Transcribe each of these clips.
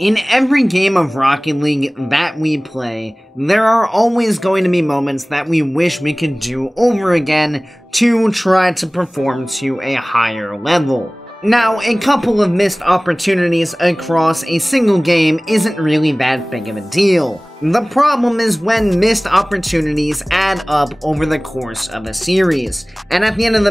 In every game of Rocket League that we play, there are always going to be moments that we wish we could do over again to try to perform to a higher level. Now, a couple of missed opportunities across a single game isn't really that big of a deal. The problem is when missed opportunities add up over the course of a series, and at the end of the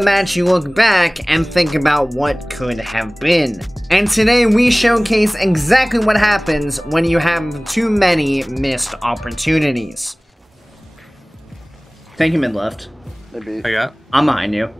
match you look back and think about what could have been. And today we showcase exactly what happens when you have too many missed opportunities. Thank you, mid left. Maybe. I got. I'm behind you.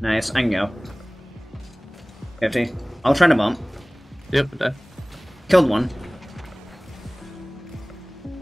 Nice, I can go. 50. I'll try to bump. Yep, dead. Killed one.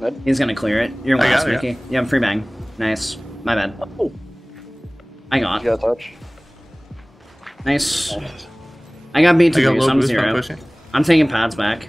Mid? He's gonna clear it. You're I got last, it, Mickey. Yeah, free bang. Nice. My bad. Oh, I you got. got a touch. Nice. Nice. I got beat to I got boost. low I'm boost, I'm zero. I'm taking pads back.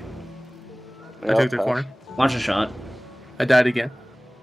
I Yeah, took their corner. Watch a shot. I died again.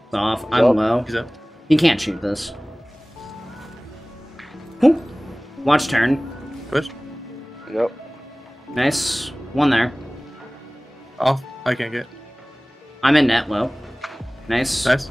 It's off. I'm up. low. He's up. He can't shoot this. Whew. Watch turn. Push. Yep. Nice. One there. Oh, I can't get. I'm in net low. Nice. Nice.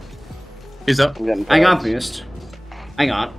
He's up. I'm getting I got pads. boost. I got.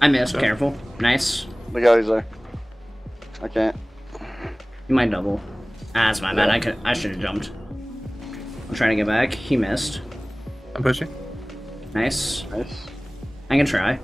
I missed. Sure. Careful. Nice. Look out, he's there. I can't. He might double. Ah, that's my bad. I could. I should have jumped. I'm trying to get back. He missed. I'm pushing. Nice. Nice. I can try.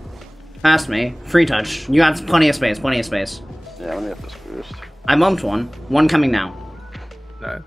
Past me. Free touch. You got plenty of space. Plenty of space. Yeah, let me get this boost. I bumped one. One coming now. No.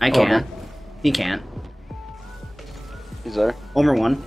I can't. He can't. He's there. Over one.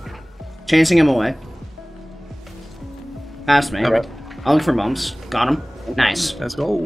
Chasing him away. Past me. Okay. I'll look for bumps. Got him. Nice. Let's go.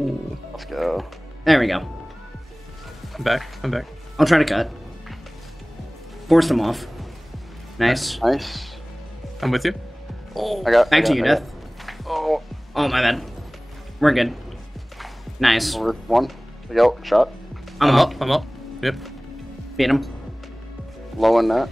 Let's go. There we go. I'm back. I'm back. I'll try to cut. Force him off. Nice. Nice. I'm with you. Oh. I got. I Back to you, I got- Death. Oh, Oh, my bad. We're good. Nice. one. Look out, shot. I'm I'm up. up. I'm up. Yep. Beat him. Low in that.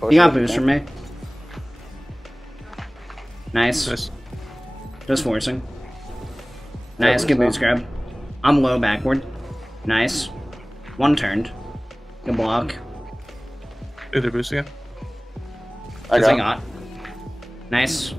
Push You got it. boost from me. Nice. Nice. Just forcing. Yeah, Nice, good boost boost grab. I'm low backward. Nice. One turned. Good block. Is there boost again? I As I got. got. Nice.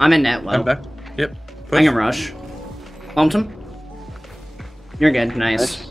I'm in net low. I'm back. Yep. Push. I can rush. Bumped him. You're good. Nice. Nice.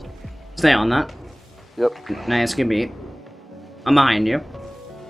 Stay on that. Yep. Nice, good beat. I'm behind you.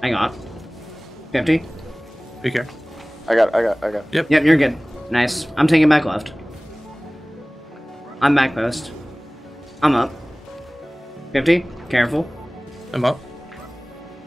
I got. 50. Be care. I got. I got. I got. Yep. Yep, you're good. Nice. I'm taking back left. I'm back post. I'm up. 50. Careful. I'm up.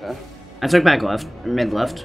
Yeah. I took back left. Mid left.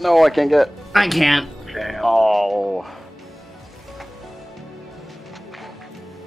No, I can't get. I can't. Oh.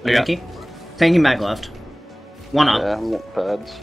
I got- Ricky. Taking back left. One up. Yeah, I'm getting pads.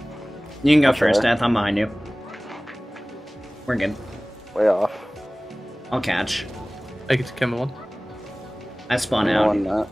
You can go Okay. first, Death. I'm behind you. We're good. Way off. I'll catch. I get to kill one. I spawn No out. on that.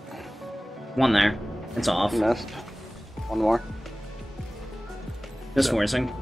One there. It's off. Missed. One more. Just forcing.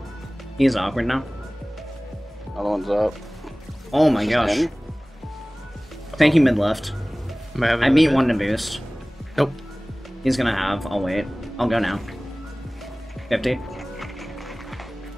He's awkward now. Another one's up. Oh my gosh. him. Thank you, mid left. Am I having beat one to boost. Nope. He's gonna have. I'll wait. I'll go now. 50.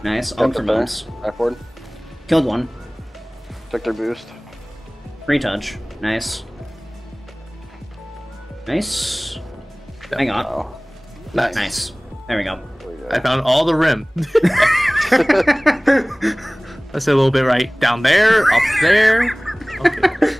Nice. I'll look Got for the bumps. Backward. Killed one. Took their boost. Free touch. Nice. Nice. I got. Oh. Nice. Nice. There we go. There we go. I found all the rim. Let's say a little bit right down there, up there. Okay.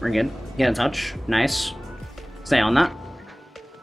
We're good. Get a touch. Nice. Stay on that.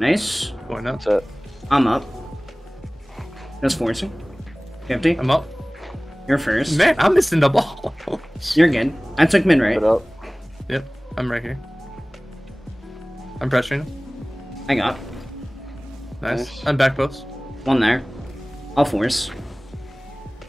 Nice. Going up. That's it. I'm up. Just forcing. 50. I'm up. You're first. Man, I'm missing the ball. You're good. I took mid right. Put up. yep, I'm right here. I'm pressuring. I got. Nice. Nice. I'm back post. One there. I'll force.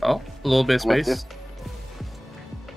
Oh, a little bit of space.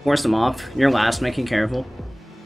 Force him off. You're last, making careful.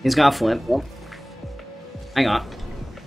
He's got flip. Yep. I got.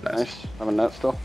Nice. Nice. I'm in that still.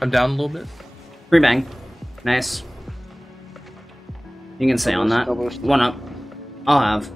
I'm down a little bit. Free bang. Nice. You can stay No on that. no boost. One up. I'll have.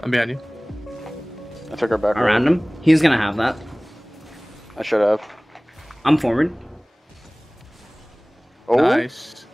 I'm behind you. I took her back. Around him. He's gonna have that. I should have. I'm forward. Oh, Nice.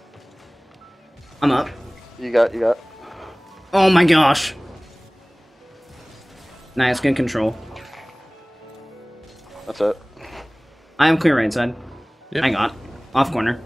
I'm up. you got, you got. Oh my gosh. Nice, good control. That's it. I am clear right side. Yep. I got. Off corner.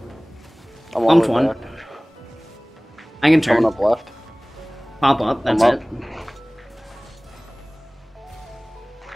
I'm all Bumped one. back. I can turn. Coming up left. Pop up, that's I'm it. up.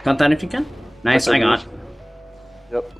Got that if you can. Nice, I got. Yep.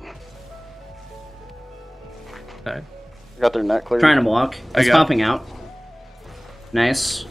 Nice. I got their net clear. Trying to block. I It's popping out. Nice.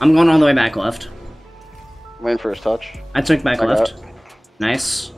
I'm going all the way back left. Waiting for his touch. I took back I left. got- Nice.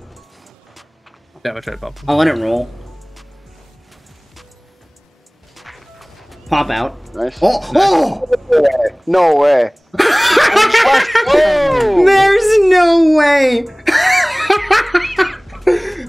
Damn, I tried to bump him. I'll let it roll. Pop out. Nice. Oh! Oh! No way. Whoa! There's no way!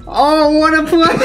oh, what a play!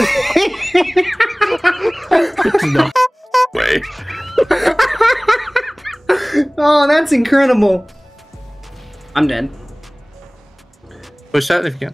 no way. oh, that's incredible. I'm dead. Push that if you can.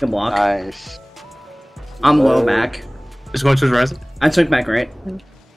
Good block. Nice. I'm low Whoa. back. Just going to his horizon. I took back right.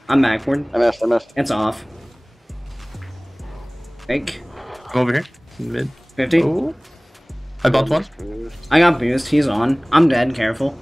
I'm backward. I missed. I missed. It's off. Fake. I'm over here. Mid. 50. Oh. I bumped one. Boost. I got boost. He's on. I'm dead. Careful.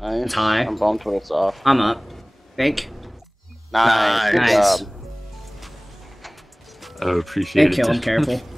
Nice. It's high. I'm bumped when it's off. I'm up. Fake. Nice. Good Nice. job. I appreciate Get it. killed. Careful.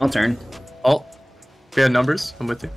I'll turn. Oh. We had numbers. I'm with you.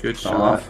Good It's shot. off.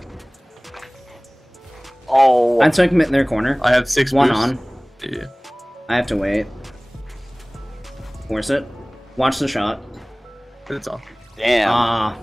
Oh. I took in their corner. I have six One boosts. on. Yeah. I have to wait. Force it. Watch the shot. It's off. Damn. Ah.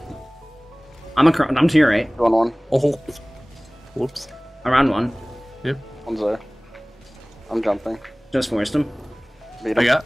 I'm a cr- I'm to your right. Going one. Oh. Whoops. Around one. Yep. One's there. I'm jumping. Just forced him. Beat I him. got.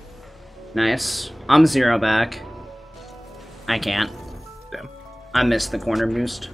Nice. I'm zero back. I can't. Damn. I missed the corner boost.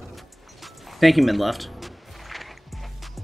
Thank you, mid left.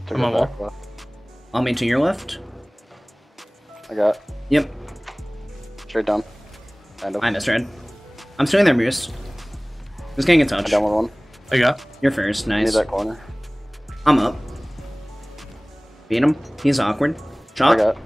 Took I'm it on back wall. left. I'll meet to your left. I got. Yep. Straight down. Kind of. I missed red. I'm stealing their boost. Just getting a I'm touch. down with one. I got. You're first. Need Nice. that corner. I'm up. Beat him. He's awkward. I got.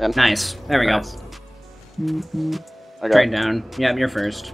In. Nice. There we Nice. go. I got. Trade down. Yep, you're first.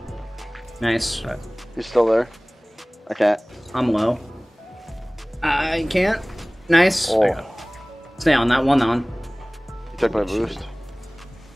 Nice. Nice. He's still there. I can't. I'm low. I can't. Nice. Oh. Stay on that one on. You took my boost.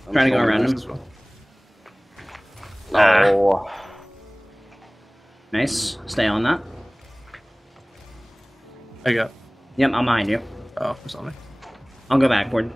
I'm Trying to go still around him. As well. No. Nice. Stay on that. I got. Yep, I'm behind you. Oh, there's on me. I'll go backward.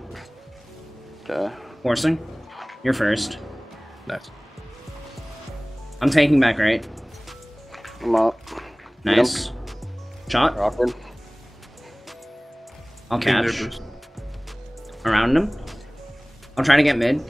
Okay. Forcing. You're first. Nice. I'm tanking back right. I'm up. Beat him. Nice. Shot. Awkward. I'll catch. Around him. I'm trying to get mid.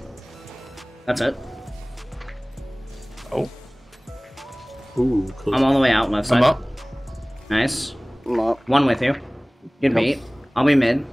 That's it. Oh. Ooh, close. I'm all the way out left side. I'm up. Nice. I'm up. One with you. Good Yep. beat. I'll be mid.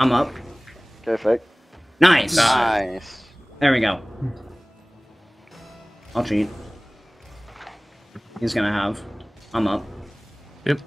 I'm up. Okay, fake. Nice. Nice. There we go. I'll cheat. He's gonna have. I'm up. Yep.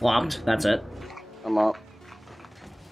Locked. That's it. I'm up.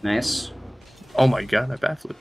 Nice. Oh my god, I backflipped.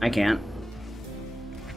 I can't.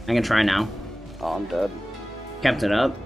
I can try now. Oh, I'm dead. Kept it up.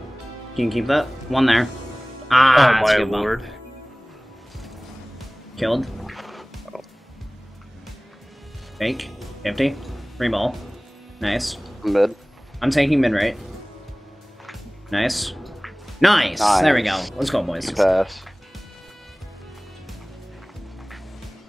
Can you keep that? One there. Ah, oh my good bump. lord. Killed. Oh. Fake. 50. Free ball. Nice. I'm mid. I'm taking mid right. Nice. Nice. There we go. Let's go, boys. Good pass.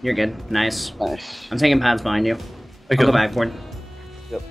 You're good. Nice. Nice. I'm taking pads behind you. I I'll go him. backward. Yep.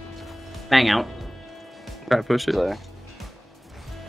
Bang out. Try to push it. There. It's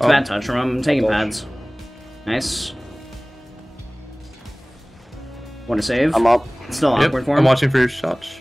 Oh, bad um, touch from him. I'm taking pads. Nice. Want to save? I'm up. It's still Yep, awkward for him. I'm watching for your shots.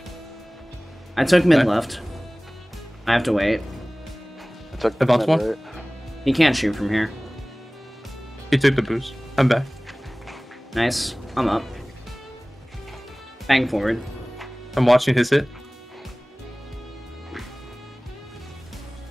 I took mid Okay. left. I have to wait. I took I bounced one. right. He can't shoot from here. He took the boost. I'm back. Nice. I'm up. Bang forward. I'm watching his hit.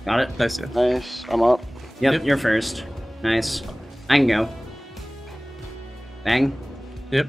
Got it. Nice hit. Nice. I'm up. Yep, Yep. you're first. Nice. I can go. Bang. Yep.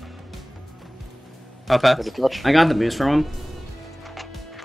I'll pass. Get a touch. I got the boost from him.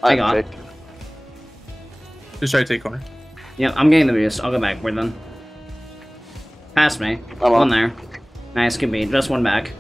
I got it. Just try to take corner. Yep, I'm getting the boost. I'll go backward then. Pass me. I'm one on. there. Nice, good beat. Just one back.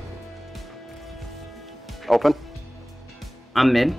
Open. I'm mid.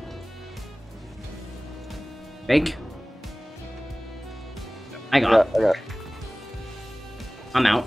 Fake. I I got. got, I got. it. I'm out.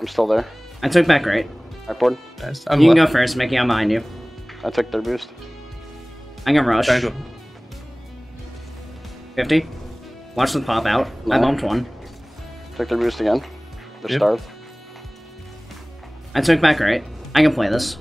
I'm still there. I took back right. Backboard. Nice. I'm You can go first, Mickey. I'm behind you. I took their boost. I'm gonna rush. Try to go. 50. Watch them pop out. I bumped one. Took their boost again. They're Yep. starved. I took back right. I can play this.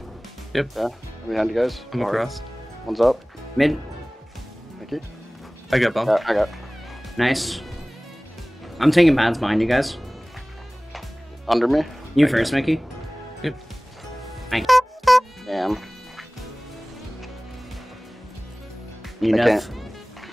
Yep. Yeah. I'm behind you guys. I'm Hard. across. One's up. Mid. Mickey. I got bump. Yeah, I got. Nice. I'm taking pads behind you guys. Under me. You first, Mickey. Yep. Thanks. Damn. You I know. can't.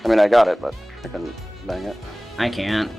I mean, I got it, but I couldn't bang it. I can't.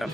Yep.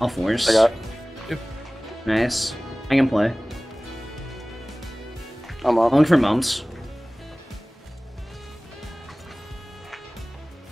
I'll force. I got. Nice. I can play. I'm up. I'll look for bumps.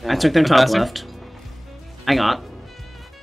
I took their I'm top passing. left. I got.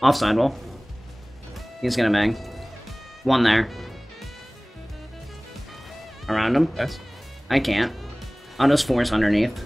Offside wall. He's gonna bang. One there. Around him. Nice. I can't. I'll just force underneath.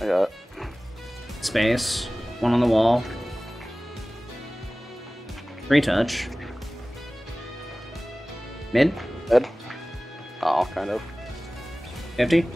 I got. Space. One on the wall. Free touch. Mid. Ed. Oh, kind of. 50.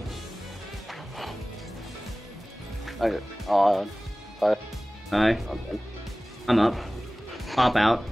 I got. Oh, uh, five. Hi. Okay. I'm up. Pop out.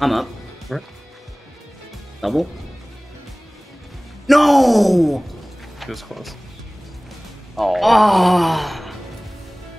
I'm up. Double. No! It was close. Oh. Ah!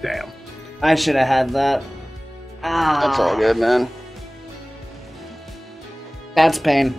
Damn. I should have had that. Ah. That's all good, man. That's pain.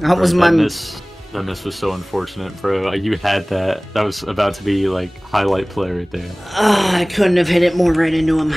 That was my. that miss. That miss was so unfortunate, bro. You had that. That was about to be like highlight play right there. Ah, I couldn't have hit it more right into him.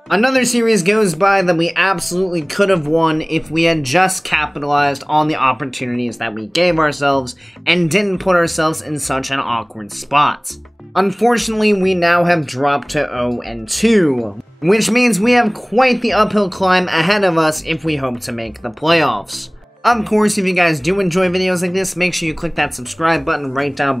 Another series goes by that we absolutely could have won if we had just capitalized on the opportunities that we gave ourselves and didn't put ourselves in such an awkward spot. Unfortunately, we now have dropped to 0 and 2, which means we have quite the uphill climb ahead of us if we hope to make the playoffs. Of course, if you guys do enjoy videos like this, make sure you click that subscribe button right down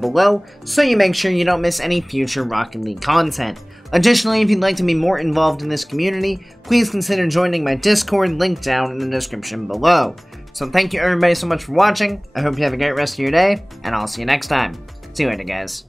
below so you make sure you don't miss any future Rocket League content. Additionally, if you'd like to be more involved in this community, please consider joining my Discord link down in the description below. So thank you everybody so much for watching, I hope you have a great rest of your day, and I'll see you next time. See you later guys.